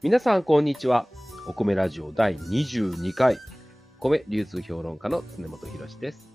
皆さん、こんにちは。お米ラジオ第22回、米流通評論家の常本博です。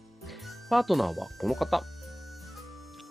パートナーはこの方。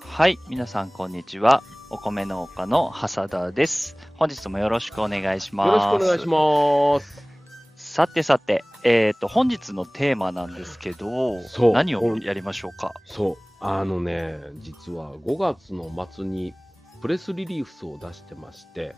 はい、皆さん、こんにちは。お米農家の長田です。本日もよろしくお願いします。よろしくお願いします。さてさて、えっ、ー、と、本日のテーマなんですけど、何をやりましょうか？そう、あのね、実は5月の末にプレスリリースを出してまして、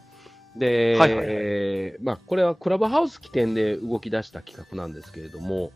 で、はいはいはいえーまあ、これはクラブハウス起点で動き出した企画なんですけれども、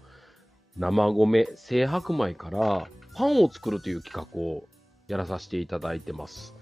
生米、精白米からパンを作るという企画をやらさせていただいてます。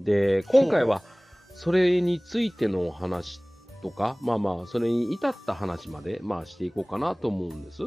で、今回はそれについてのお話とか、まあまあ、それに至った話まで、まあ、していこうかなと思うんです。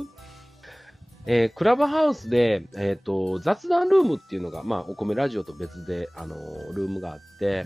えークラブハウスで、えっ、と、雑談ルームっていうのが、まあ、お米ラジオと別で、あのールームがあって、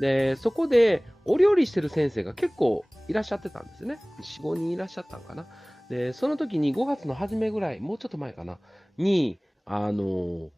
で、そこで、お料理してる先生が結構いらっしゃってたんですね。4、5人いらっしゃったのかな。で、その時に5月の初めぐらい、もうちょっと前かな、に、あの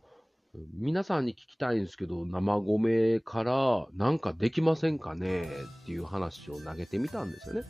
皆さんに聞きたいんですけど、生米からなんかできませんかね？っていう話を投げてみたんですよね。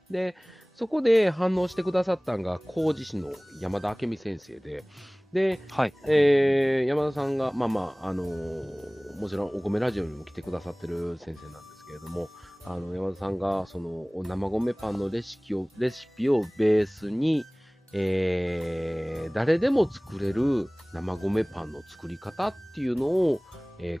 で、そこで反応してくださったのが、麹師の山田明美先生で、で、はい。えー山田さんが、まあまあ、あのーもちろんお米ラジオにも来てくださってる先生なんですけれども、あの山田さんがそのお生米パンのレシピをレシピをベースに、えー誰でも作れる生米パンの作り方っていうのを、えー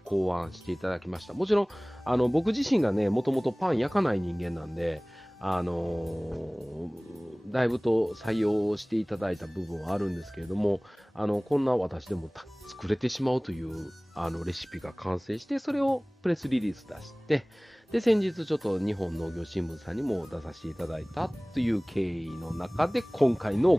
考案していただきました。もちろん、あの僕自身がね、もともとパン焼かない人間なんで、あのーだいぶと採用していただいた部分はあるんですけれども、あのこんな私でもた作れてしまうというあのレシピが完成して、それをプレスリリース出して、で、先日ちょっと日本農業新聞さんにも出させていただいたという経緯の中で、今回のお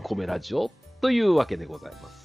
米ラジオというわけでございます。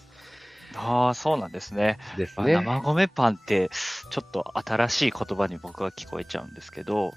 ああ、そうなんですね。あですね。生米パンって、ちょっと新しい言葉に僕は聞こえちゃうんですけど、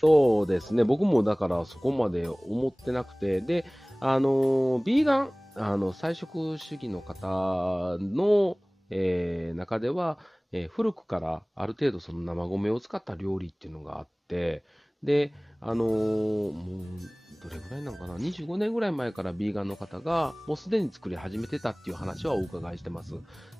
そうですね、僕もだからそこまで思ってなくて、で、あの、ビーガン、あの、菜食主義の方の、えー中では、えー古くからある程度その生米を使った料理っていうのがあって、で、あのーもう、どれぐらいなのかな、25年ぐらい前からビーガンの方が、もうすでに作り始めてたっていう話はお伺いしてます。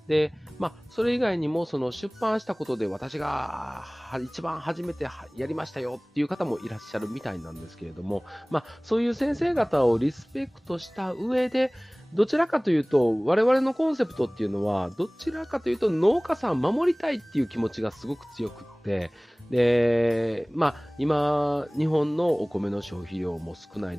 で、まあ、それ以外にも、その出版したことで私が一番初めてやりましたよっていう方もいらっしゃるみたいなんですけれども、まあ、そういう先生方をリスペクトした上で、どちらかというと、我々のコンセプトっていうのは、どちらかというと農家さんを守りたいっていう気持ちがすごく強くって、で、まあ、今、日本のお米の消費量も少ない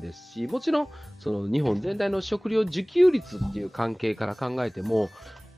ですし、もちろん、その日本全体の食料自給率っていう関係から考えても、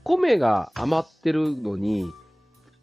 米が余ってるのに、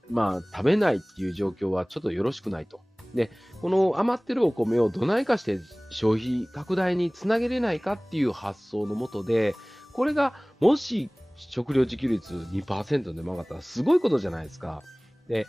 まあ、食べないっていう状況はちょっとよろしくないと。で、この余ってるお米をどないかして消費拡大につなげれないかっていう発想のもとで、これがもし食料自給率2%でも上がったらすごいことじゃないですか。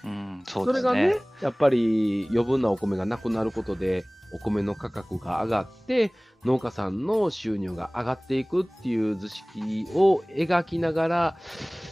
うん、そうですそれがねね。、やっぱり余分なお米がなくなることで、お米の価格が上がって、農家さんの収入が上がっていくっていう図式を描きながら、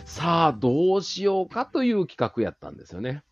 さあ、どうしようかという企画やったんですよね。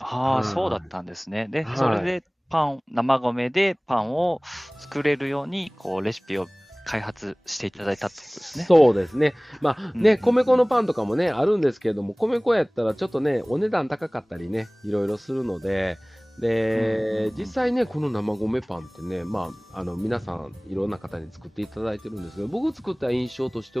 ああ、はいそうだったんですね。で、はいそれでパン、生米でパンを作れるように、こう、レシピを開発していただいたってことですね。そうですね。まあね、うん米粉のパンとかもね、あるんですけれども、米粉やったらちょっとね、お値段高かったりね、いろいろするので、で、うん実際ね、この生米パンってね、まあ、あの、皆さん、いろんな方に作っていただいてるんですけど、僕作った印象として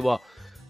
は、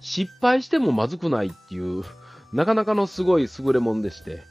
失敗してもまずくないっていう、なかなかのすごい優れもんでして、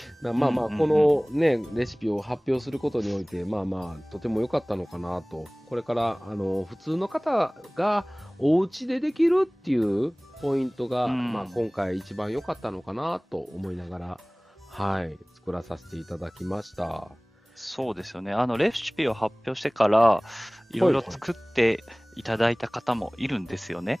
なまあまあ、このね、レシピを発表することにおいて、まあまあ、とても良かったのかなと、これから、あの、普通の方がお家でできるっていうポイントが、うんまあ今回一番良かったのかなと思いながら、はい、作らさせていただきました。そうですよね。あの、レシピを発表してから、いろいろ作っていただいた方もいるんですよね。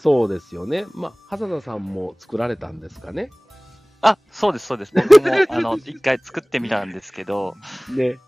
そうですよね。まあ、hasada 田さんも作られたんですかね？あ、そうです、そうです。僕も、あの、一回作ってみたんですけど、ね。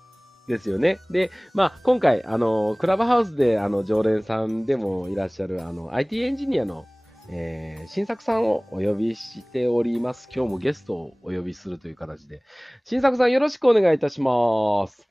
ですよね。で、まあ、今回、あの、クラブハウスで、あの、常連さんでもいらっしゃる、あの、IT エンジニアの、えー新作さんをお呼びしております。今日もゲストをお呼びするという形で。新作さんよろしくお願いいたします。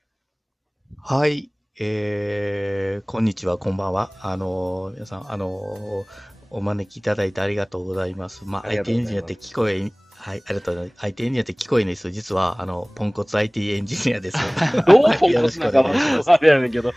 はい。えー、こんにちは、こんばんは。あの、皆さん、あの、お招きいただいてありがとうございます。まあ、IT エンジニアって聞こえ、はい、ありがとうございます。IT エンジニアって聞こえないです。実は、あの、ポンコツ IT エンジニアです。どうはいポンコツなのかよろしくお願いしますあれやねんけど。い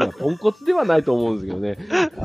や、ポンコツではないと思うんですけどね。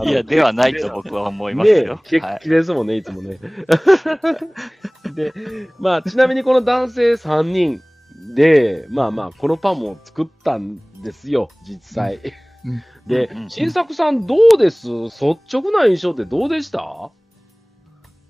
いや、ではないと僕は思いますよ。ねえ、はいキレッキレですもんね、いつもね。で、まあ、ちなみにこの男性3人で、まあまあ、このパンも作ったんですよ、実際。うんで新作さんどうです？率直な印象ってどうでした？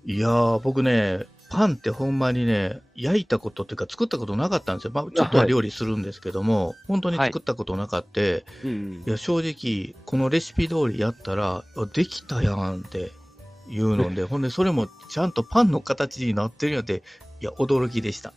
いやー、僕ね、パンってほんまにね、焼いたことっていうか作ったことなかったんですよ。まあ、ちょっとは料理するんですけども、本当に作ったことなかった。うんいや、正直、このレシピ通りやったら、あできたやんっていうので、ほんで、それもちゃんとパンの形になってるんやって、いや、驚きでした。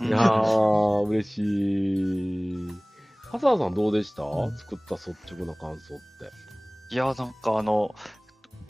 うんいやー、嬉しい。ハサさんどうでした、うん作った率直な感想って。いや、なんかあの、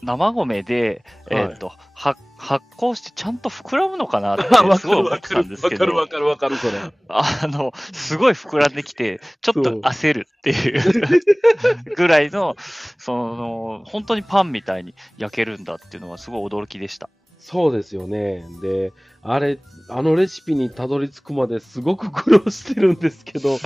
生米で、はいえっ、と、は発酵してちゃんと膨らむのかなって わすごい思ってたんですけど、かるわかるわかる、それ。あの、すごい膨らんできて、ちょっと焦るっていう ぐらいの、その、本当にパンみたいに焼けるんだっていうのはすごい驚きでした。そうですよね。で、あれ、あのレシピにたどり着くまですごく苦労してるんですけど、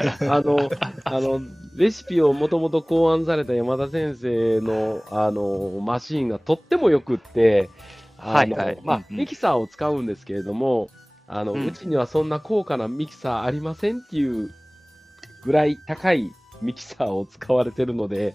あの、あの、レシピをもともと考案された山田先生の、あの、マシーンがとってもよくって、あの、はいはい。まあ、ミキサーを使うんですけれども、あの、うん。うちにはそんな高価なミキサーありませんっていうぐらい高いミキサーを使われてるので、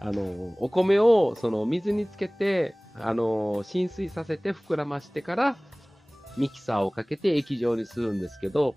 あの、お米をその水につけて、あの、浸水させて膨らましてから、ミキサーをかけて液状にするんですけど、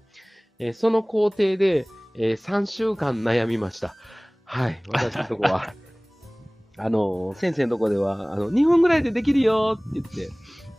えーその工程で、え3週間悩みました。はい、私のとこは。あの、先生のとこでは、あの、2分ぐらいでできるよって言って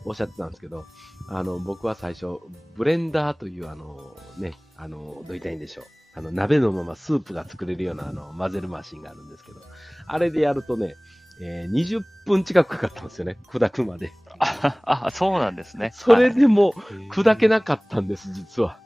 おっしゃってたんですけど、あの、僕は最初、ブレンダーという、あの、ね、あの、どう言ったいんでしょう。あの、鍋のままスープが作れるような、あの、混ぜるマシンがあるんですけど、あれでやるとね、えー20分近くかかったんですよね、砕くまで。あ、あそうなんですね。それはいでも砕けなかったんです、実は。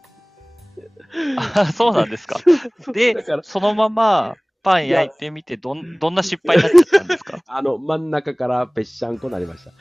あそうなんですか。でそのままパン焼いてみて、どん、どんな失敗になっちゃったんですか？あの、真ん中からぺっしゃんこなりました。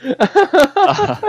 あ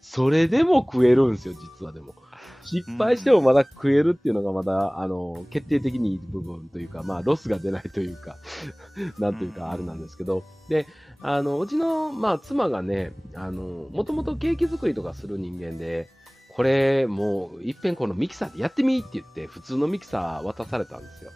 それでも食えるんですよ、実はでも。失敗してもまだ食えるっていうのがまだ、あの、決定的にいい部分というか、まあ、ロスが出ないというか、なんというか、あれなんですけど、で、あの、うちの、まあ、妻がね、あの、もともとケーキ作りとかする人間で、これ、もう、いっぺんこのミキサーでやってみって言って、普通のミキサー渡されたんですよ。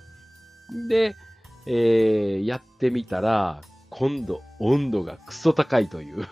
で、えー、やってみたら、今度、温度がクソ高いという。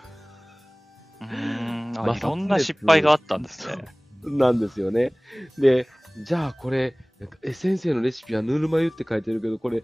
うーんいろんな失敗があったんですね。なんですよね。で、じゃあこれ、え先生のレシピはぬるま湯って書いてるけど、これ、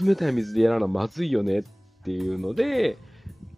冷たい水でやらなまずいよね？っていうので、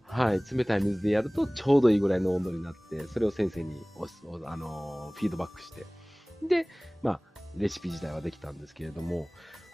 はい、冷たい水でやるとちょうどいいぐらいの温度になって、それを先生におおあのーフィードバックして、で、まあ、レシピ自体はできたんですけれども、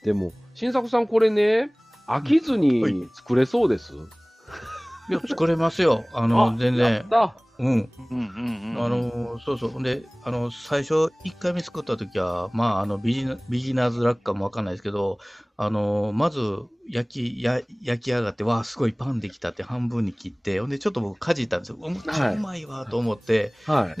でも、新作さんこれね、飽きずはいに作れそうです？いや、作れますよ。あの、全や然っ。たうん。うんうんうん。あの、そうそう。で、あの、最初、1回目作った時は、まあ、あの、ビギナビギナーズラックかもわかんないですけど、あの、まず、焼き、や焼き上がって、わあ、すごいパンできたって半分に切って、ほんで、ちょっと僕、かじったんですよ。うまいわ、と思って、はい。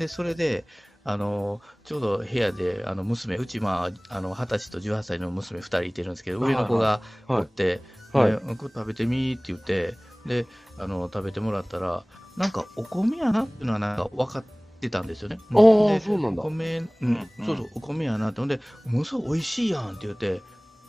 で、それで、あの、ちょうど部屋で、あの、娘、うち、まあ、あの、20歳と18歳の娘2人いてるんですけど、上の子がはいおって、はいでこれ食べてみって言って、で、あの、食べてもらったら、なんか、お米やなっていうのはなんか分かってたんですよね。あーでそうなんだお米、うん、うんそうそう、お米やなって。ほんで、ものすごい美味しいやんって言って、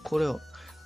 これを、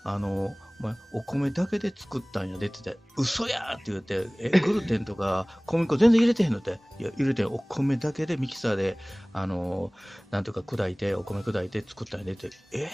あの、お前、お米だけで作ったんやでって言って、嘘やって言って、え、グルテンとか小麦粉全然入れてへんの？って、いや、入れてん、お米だけでミキサーで、あの、なんとか砕いて、お米砕いて作ったんやでって、え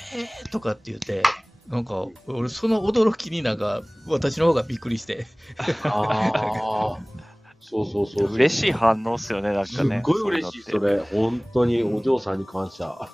ーとかって言って、なんか、俺、その驚きになんか、私の方がびっくりして、ああ。そうそうそう。嬉しい反応っすよね、なんすかね。っごい嬉しい、それ。本当にお嬢さんに感謝。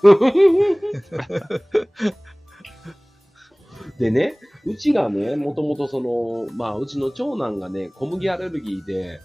でね、うちがね、もともとその、まあ、うちの長男がね、小麦アレルギーで、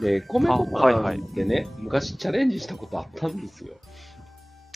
で、米粉パンってね、昔チャレンジしたことあったんですよ。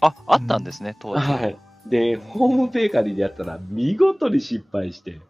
あ、あったんですね、当時。はい。で、ホームベーカリーでやったら見事に失敗して、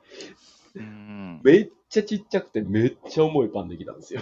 うん。めっちゃちっちゃくてめっちゃ重いパンできたんですよ。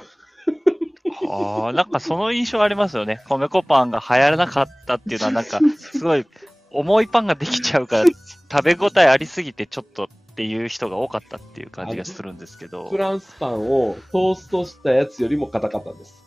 ああ、なんかその印象ありますよね。米粉パンが流行らなかったっていうのは、なんか、すごい重いパンができちゃうから、食べ応えありすぎてちょっとっていう人が多かったっていう感じがするんですけどフ。ランスパンをトーストしたやつよりも硬かったんです。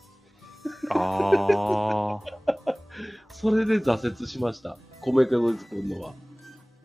ああ。それで挫折しました。米粉で作るのは。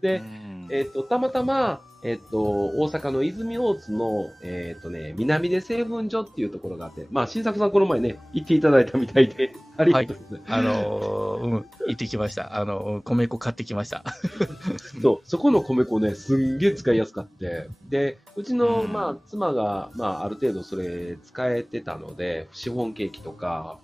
で、うんえっ、と、たまたま、えっ、と、大阪の泉大津の、えっ、とね、南出製粉所っていうところがあって、まあ、新作さんこの前ね、行っていただいたみたいで、ありがとうございます。あのーうん、行ってきました。あの、うん米粉買ってきました。そう、そこの米粉ね、すんげえ使いやすかって。で、うちの、うんまあ、妻が、まあ、ある程度それ使えてたので、シフォンケーキとか、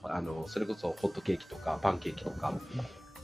あの、それこそホットケーキとか、パンケーキとか、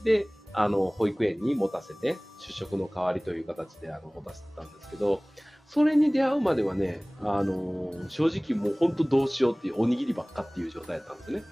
で、あの、保育園に持たせて、主食の代わりという形で、あの、持たせてたんですけど、それに出会うまではね、あの、正直もう本当どうしようっていう、おにぎりばっかっていう状態だったんですよね。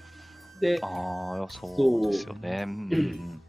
で、ああ、そうですよね。うん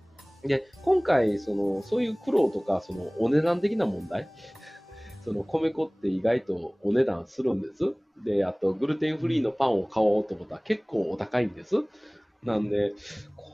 で、今回、その、そういう苦労とか、その、お値段的な問題、その、米粉って意外とお値段するんです。で、あと、グルテンフリーのパンを買おうと思ったら結構お高いんです。なんで、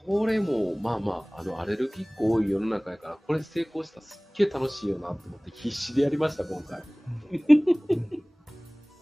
これも、まあまあ、あの、アレルギー個多い世の中やから、これ成功したらすっげえ楽しいよなと思って必死でやりました、今回。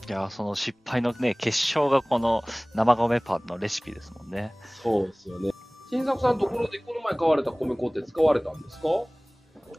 いや、その失敗のね、結晶がこの生米パンのレシピですもんね。そうですよね。新作さんのところでこの前買われた米粉って使われたんですか？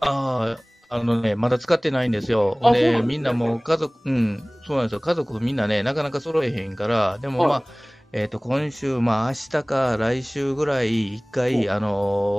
ああ、あのね、まだ使ってないんですよ。で、ねみんなもう家族、うん、そうなんですよ。家族みんなね、なかなか揃えへんから、でもまあ、はいえっ、と、今週、まあ、明日か来週ぐらい、一回、おあのー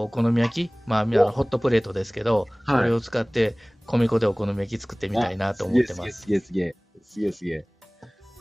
お好み焼き、まあ、みんなのホットプレートですけど、はいそれを使って、米粉でお好み焼き作ってみたいなと思ってます。すげえすげえすげえすげえ。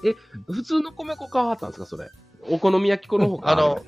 え、普通の米粉買わはったんですか、それ？お好み焼き粉の方か、うんあの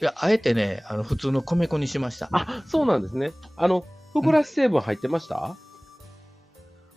いや、あえてね、あの、普通の米粉にしました。あ、そうなんですね。あの、ふくらし成分入ってました、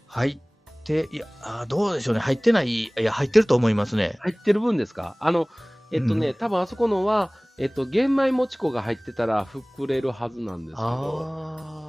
入って、いや、どうでしょうね。入ってない、いや、入ってると思いますね。入ってる分ですか？あの、えっとね、うん。多分あそこのは、えっと、玄米もち粉が入ってたら膨れるはずなんですけど、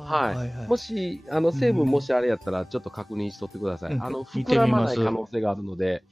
はい。はいはい。もし、あの、成分うんもしあれやったら、ちょっと確認しとってください。うん。あの、膨らまない可能性があるので、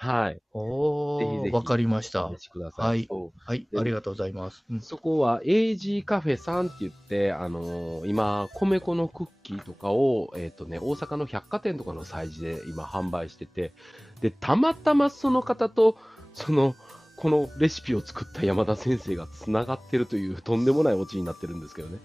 はい。おー、わかりましたお。試しください。はいはい、ありがとうございます。うんそこは AG カフェさんって言って、あのー今、米粉のクッキーとかを、えっ、とね、大阪の百貨店とかの催事で今販売してて、で、たまたまその方と、その、このレシピを作った山田先生がつながってるというとんでもないオチになってるんですけどね。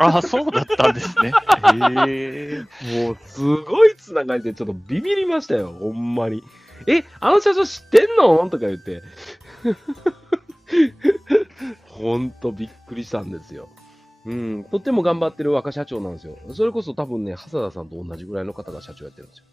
ああ、そうだったんですね。へえ。もう、すごいつながりでちょっとビビりましたよ、ほんまに。え、あの社長知ってんの？とか言って。ほんとびっくりしたんですよ。うん、とっても頑張ってる若社長なんですよ。それこそ多分ね、hasada さんと同じぐらいの方が社長やってるんですよ。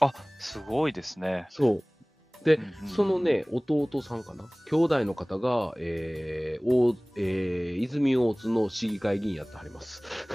あ、すごいですね。そう。で、うんうんそのね、弟さんかな？兄弟の方が、えー、大えー、泉大津の市議会議員やってはります。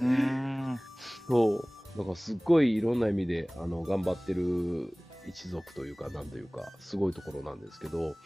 うーん。そう。だからすっごいいろんな意味で、あの、頑張ってる一族というか、なんというか、すごいところなんですけど、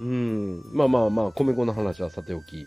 うん、まあまあまあ、米粉の話はさておき、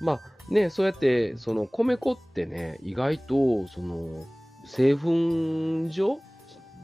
まあね、そうやって、その米粉ってね、意外と、その、製粉所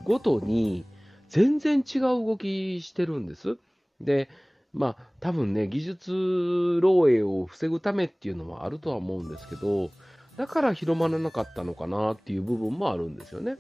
ごとに全然違う動きしてるんです。で、まあ多分ね、技術漏洩を防ぐためっていうのもあるとは思うんですけど、だから広まらなかったのかなっていう部分もあるんですよね。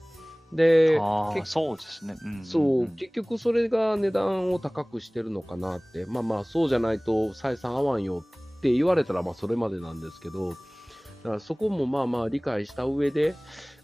で、そうですね。うんんんそう、結局それが値段を高くしてるのかなって、まあまあ、そうじゃないと採算合わんよって言われたら、まあそれまでなんですけど、だからそこもまあまあ理解した上で、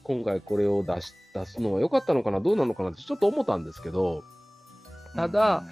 今回これを出し出すのは良かったのかな、どうなのかなってちょっと思ったんですけど、ただ、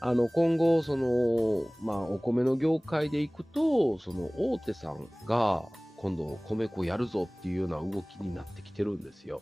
あの今後、そのまあ、お米の業界でいくと、その大手さんが今度、米粉やるぞっていうような動きになってきてるんですよ。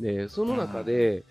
で、その中で、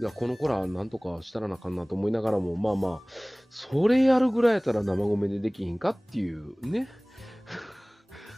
いやこの子らなんとかしたらなあかんなと思いながらも、まあまあ、それやるぐらいやったら生米でできひんかっていうね。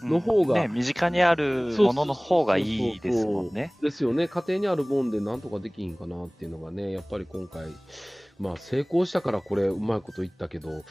うんの方がね、身近にあるものの方がいいですもんね。ですよね、家庭にあるもんでなんとかできひんかなっていうのがね、やっぱり今回、まあ成功したからこれうまいこと言ったけど、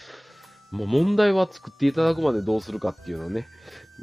もう問題は作っていただくまでどうするかっていうのね、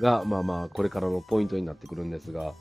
が、まあまあ、これからのポイントになってくるんですが、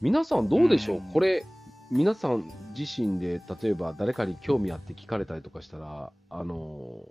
皆さんどうでしょう、うん。これ、皆さん自身で、例えば誰かに興味あって聞かれたりとかしたら、あの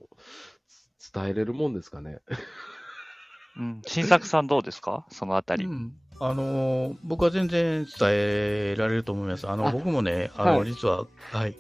つ伝えれるもんですかね？うん。新作さんどうですか？そのあたり。うん。あのー僕は全然伝えられると思います。あのあ僕もね、あの、はい。実は、はい、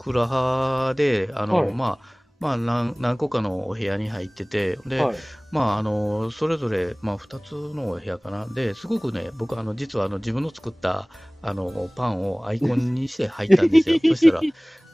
クラハで、あの、はい。まあ、まあ何、何個かのお部屋に入ってて、で、はい。まあ、あの、それぞれ、まあ、2つのお部屋かな。で、すごくね、僕、あの、実は、あの、自分の作った、あの、パンをアイコンにして入ったんですよ。そしたら、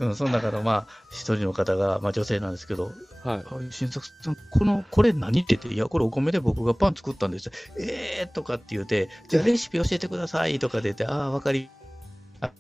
うん、その中の、まあ、一人の方が、まあ、女性なんですけど、はい。あ新作さん、この、これ何って言って、いや、これお米で僕がパン作ったんですよ。えーとかって言って、じゃあレシピ教えてくださいとかで言って、ああ、わかり、あ、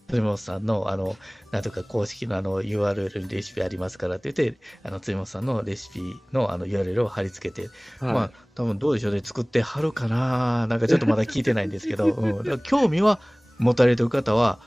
辻本さんの、あの、なんとか公式のあの URL にレシピありますからって言って、あの、辻本さんのレシピのあの URL を貼り付けて、はい。まあ、多分どうでしょうね、作ってはるかな、なんかちょっとまだ聞いてないんですけど、うん、興味は持たれてる方は、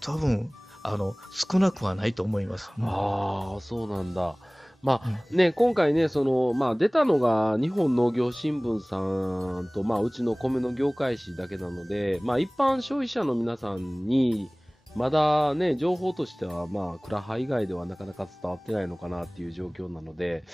多分あの少なくはないと思います。うんああ、そうなんだ。まあうんね、今回ね、その、まあ出たのが日本農業新聞さんと、まあうちの米の業界誌だけなので、まあ一般消費者の皆さんに、まだね、情報としては、まあ、クラハ以外ではなかなか伝わってないのかなっていう状況なので、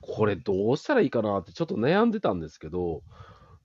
これどうしたらいいかなってちょっと悩んでたんですけど、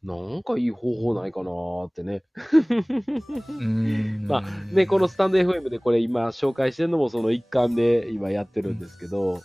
なんかいい方法ないかなってね。うん まあね、このスタンド FM でこれ今紹介してるのもその一環で今やってるんですけど、う。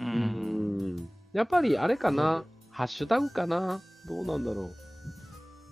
うんんやっぱりあれかな、ハッシュタグかな、どうなんだろう？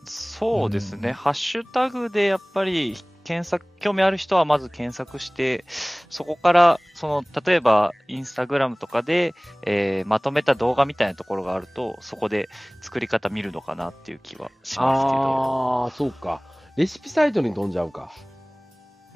そうですね。うんハッシュタグでやっぱり検索、興味ある人はまず検索して、そこから、その、例えば、インスタグラムとかで、えーまとめた動画みたいなところがあると、そこで作り方見るのかなっていう気はしますけど。ああ、そうか。レシピサイトに飛んじゃうか。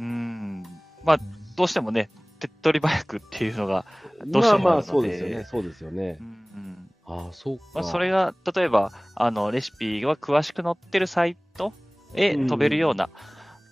うん。まあ、どうしてもね、手っ取り早くっていうのが、どうしてもまあまあ、そうですよね。そうですよねう。んああ、そうか。まあ、それが、例えば、あの、レシピが詳しく載ってるサイトへ飛べるような、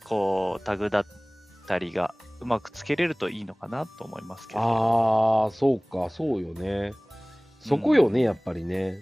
こう、タグだったりが、うまくつけれるといいのかなと思いますけど。ああ、そうか、そうよね。そこよね、やっぱりね。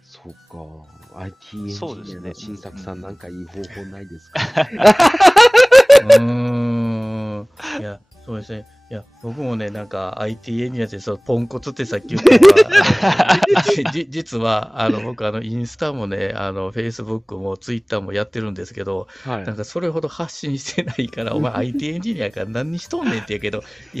そうか。IT エンジそうですねニアの新作さん、なんかいい方法ないですか？うーん。いや、そうですね。いや、僕もね、なんか IT エンジニアで、そう、ポンコツってさっき言ったのが、あ のじじ実は、あの、僕、あの、インスタもね、あの、Facebook も Twitter もやってるんですけど、はいなん。かそれほど発信してないから、お前 IT エンジニアから何にしとんねんって言うけど、い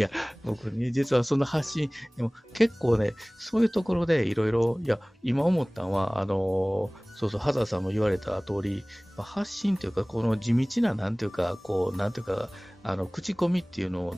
や、僕ね、実はその発信、でも結構ね、そういうところでいろいろ、いや、今思ったのは、あのそうそう、ハザーさんも言われた通り、まあ発信というか、この地道な、なんていうか、こう、なんていうか、あの、口コミっていうの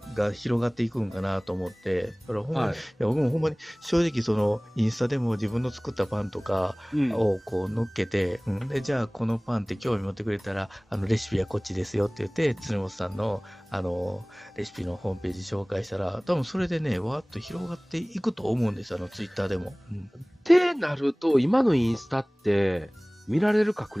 が広がっていくんかなと思って、だからほんまに、はい。い、や、僕もほんまに正直その、インスタでも自分の作ったパンとか、うん。をこう乗っけて、うん、でじゃあこのパンって興味持ってくれたらあのレシピはこっちですよって言って鶴本さんのあのレシピのホームページ紹介したら多分それでねわーっと広がっていくと思うんですよあのツイッターでも、うん。ってなると、今のインスタって、見られる確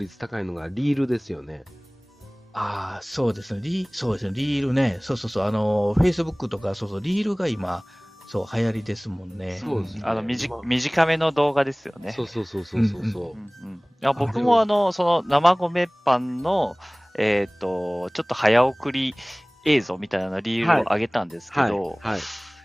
率高いのがリールですよね。ああそうですね。リそうですね。リールね。そうそうそう。あのフェイスブックとかそうそう。リールが今そう流行りですもんね。そうですね。あの、みじまあ短めの動画ですよね。そうそうそうそうそうそう。うんうん、いや僕もあの、その生米パンの、えっ、と、ちょっと早送り映像みたいなのリールを上げたんですけはい。ど、はい。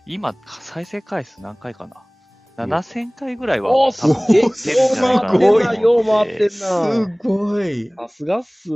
今、再生回数何回かな ?7000 回ぐらいはおすげえよう回ってんな。すごい。さすがっす。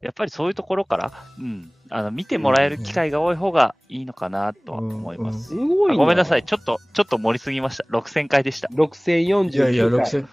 やっぱりそういうところから、うん、あの見てもらえる機会が多い方がいいのかなとは思います。すごいあごめんなさい、ちょっと、ちょっと盛りすぎました。6000回でした。6049いやいや回。6000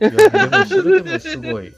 いやでもそれでもすごい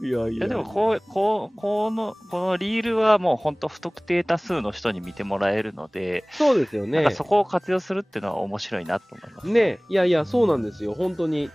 いやいいや、でも、こう、こう、この、このリールはもう本当不特定多数の人に見てもらえるので、そうですよね。そこを活用するっていうのは面白いなと思います。ねいやいや、そうなんですよ、本当に。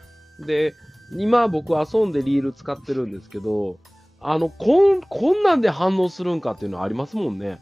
で、今僕遊んでリール使ってるんですけど、あの、こん、こんなんで反応するんかっていうのありますもんね。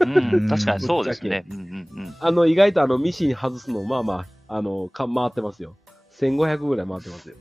うん、確かにそうですね。うんうんうん。あの、意外とあの、ミシン外すの、まあまあ、あの、か回ってますよ。1500ぐらい回ってますよ。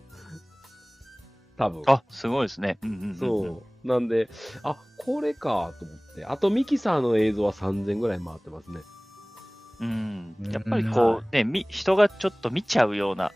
多分。あ、すごいですね。うんうんうんうん。そう。なんで、あ、これかと思って。あと、ミキサーの映像は3000ぐらい回ってますね。うんうん。やっぱりこう、ね、み人がちょっと見ちゃうような、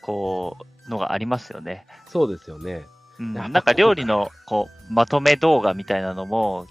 こう、のがありますよね。そうですよね。なんか料理の、こう、まとめ動画みたいなのも、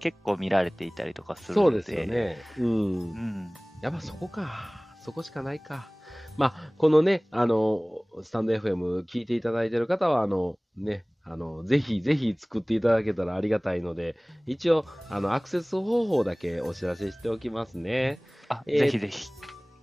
結構見られていたりとかする。そうですよ。ね。うんう。ん。やっぱそこか。そこしかないか。まあ、このね、あの、スタンド FM 聞いていただいてる方は、あの、ね、あの、ぜひぜひ作っていただけたらありがたいので、一応、あの、アクセス方法だけお知らせしておきますね。あ、えーぜひぜひ。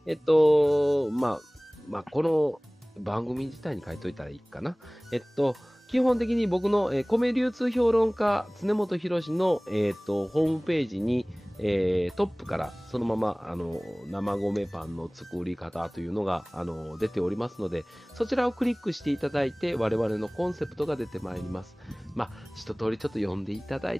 えっと、まあ、まあ、この番組自体に書いといたらいいかな。えっと、基本的に僕の、えー米流通評論家、常本博の、えっと、ホームページに、えートップからそのままあの生米パンの作り方というのがあの出ておりますので、そちらをクリックしていただいて、我々のコンセプトが出てまいります。まあ、一通りちょっと読んでいただい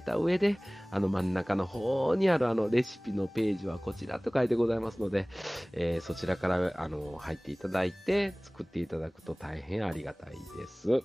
た上で、あの真ん中の方にあるあのレシピのページはこちらと書いてございますので、えーそちらからあの入っていただいて作っていただくと大変ありがたいです。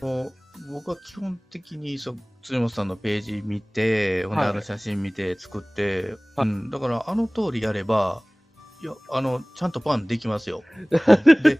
もう僕は基本的にそう辻本さんのページ見て、ほんではいあの写真見て作って、はい。うん、だからあの通りやれば、いや、あの、ちゃんとパンできますよ。で、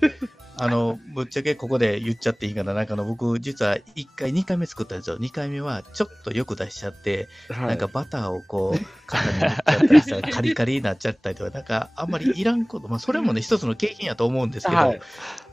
あの、ぶっちゃけここで言っちゃっていいかな、なんかあの僕、実は1回、2回目作ったんですよ。2回目はちょっとよく出しちゃって、はい。なんかバターをこう、肩に塗っちゃったりしたらカリカリになっちゃったりとか、なんかあんまりいらんこと、まあそれもね、一つの経験やと思うんですけど、はい。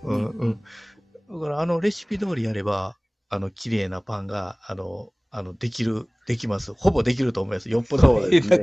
うんうん。だからあのレシピ通りやれば、あの、綺麗なパンが、あの、あの、できる、できます。ほぼできると思います。よっぽどそうですね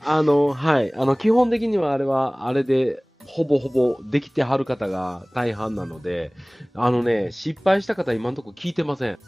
あの、はい。あの、基本的にはあれは、あれで、ほぼほぼできてはる方が大半なので、あのね、失敗した方今のところ聞いてません。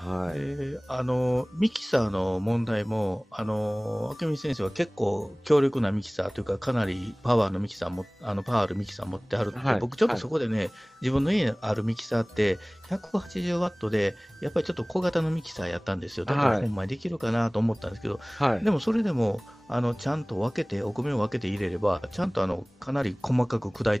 はい。えーあの、ミキサーの問題も、あの、明美先生は結構強力なミキサーというか、かなりパワーのミキサーも、あの、パワーあるミキサー持ってあるって、はい僕ちょっとそこでね、自分の家にあるミキサーって、180ワットで、やっぱりちょっと小型のミキサーやったんですよ。だかはいらほんまにできるかなと思ったんですけど、はい。でもそれでも、あの、ちゃんと分けて、お米を分けて入れれば、ちゃんとあの、かなり細かく砕い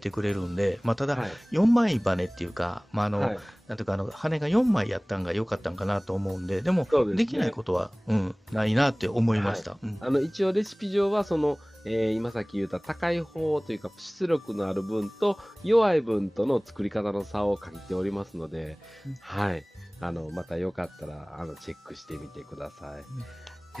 てくれるんで、まあ、ただ、はい。4枚バネっていうか、まあ、あの、はいなんていうか、あの、羽が4枚やったんが良かったんかなと思うんで、でも、ですねできないことは、うん、ないなって思いました。うんあの、一応レシピ上は、その、えー今さっき言った高い方というか、出力のある分と弱い分との作り方の差を書いておりますので、うんはい。あの、またよかったら、あの、チェックしてみてください。い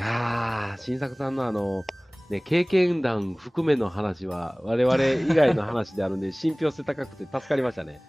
やー、新作さんのあの、ね、経験談含めの話は、我々以外の話であるんで、信憑性高くて助かりましたね。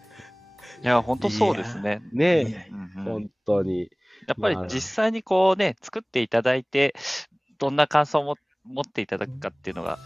いや、本当そうですね。ねえ、本当に。やっぱりまあ実際にこうね、作っていただいて、どんな感想をも持っていただくかっていうのが、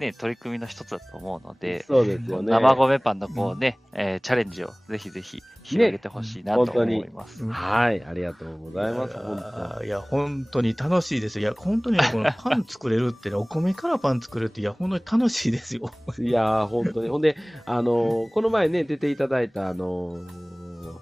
ね、取り組みの一つだと思うので、そうですよね。生米パンのこうね、えーチャレンジをぜひぜひ広げてほしいなと思います。うんはい、ありがとうございます。いや本ーいや、本当に楽しいですよ。いや、本当にこのパン作れるってね、お米からパン作れるって、いや、本当に楽しいですよ。当。いやー、本当に。ほんで、あのーこの前ね、出ていただいた、あのー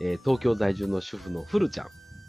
えー東京在住の主婦のフルちゃん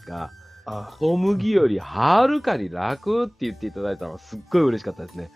が、あ小麦よりはるかに楽って言っていただいたのはすっごい嬉しかったですね。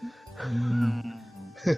うん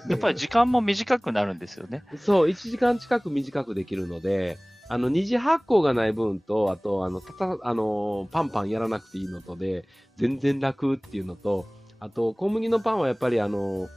やっぱり時間も短くなるんですよね。そう、1時間近く短くできるので、あの、二次発酵がない分と、あと、あの、たた、あの、パンパンやらなくていいのとで、全然楽っていうのと、あと、小麦のパンはやっぱりあの、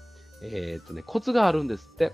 えーっとね、コツがあるんですって。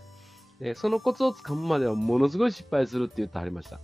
で、そのコツをつかむまではものすごい失敗するって言ってはりました。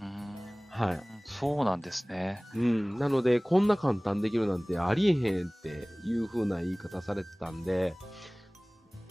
うんはい。そうなんですね。うん。なので、こんな簡単できるなんてありえへんっていう風な言い方されてたんで、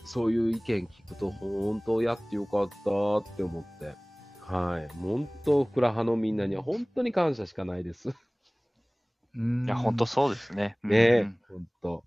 そういう意見聞くと、本当やってよかったって思って、はい。本当、フラハのみんなには本当に感謝しかないです。うんいや、本当そうですね。ねえうん、本当。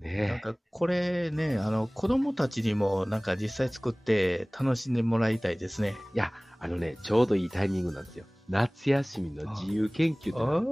なんねかこれね、あの子供たちにもなんか実際作って楽しんでもらいたいですね。え。いや、あのね、ちょうどいいタイミングなんですよ。夏休みの自由研究は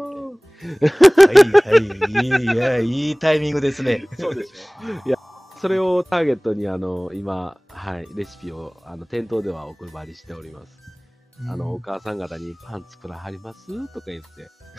いはい、いいいや、いいタイミングですね。そうでしょ。いや、それをターゲットに、あの、今、はい、レシピを、あの、店頭ではお配りしております。あの、お母さん方にパン作らはります？とか言って、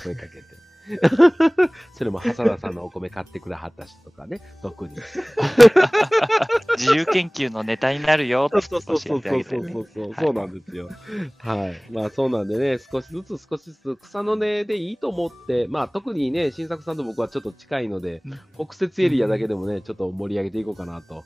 声かけて。それも、ハサダさんのお米買ってくれはった人とかね、特に。自由研究のネタになるよってそうそうそうそう教えてあげてそうそうそう、そうなんですよ。はい。まあそうなんでね、少しずつ少しずつ草の根でいいと思って、まあ特にね、新作さんと僕はちょっと近いのでうん、北節エリアだけでもね、ちょっと盛り上げていこうかなと。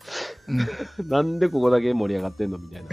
うん なんでここだけ盛り上がってんのみたいな。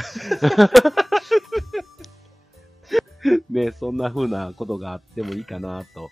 ね、そんな風なことがあってもいいかなと。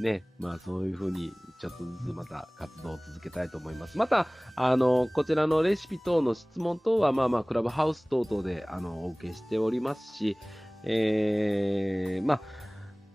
ね、まあそういう風にちょっとずつまた活動を続けたいと思います。また、あの、こちらのレシピ等の質問等は、まあまあ、クラブハウス等々で、あの、お受けしておりますし、えー、まあ、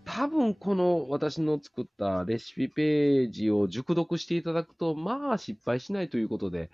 多分この私の作ったレシピページを熟読していただくと、まあ失敗しないということで、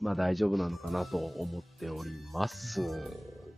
まあ大丈夫なのかなと思っております。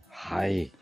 はい。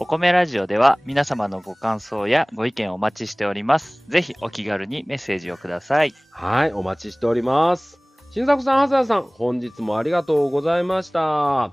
お米ラジオでは皆様のご感想やご意見をお待ちしております。ぜひお気軽にメッセージをください。はい、お待ちしております。新作さん、はずやさん、本日もありがとうございました。あ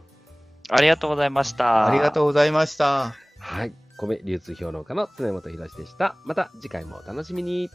りがとうございました。ありがとうございました。はい、米流通評論家の常本博でした。また次回もお楽しみに。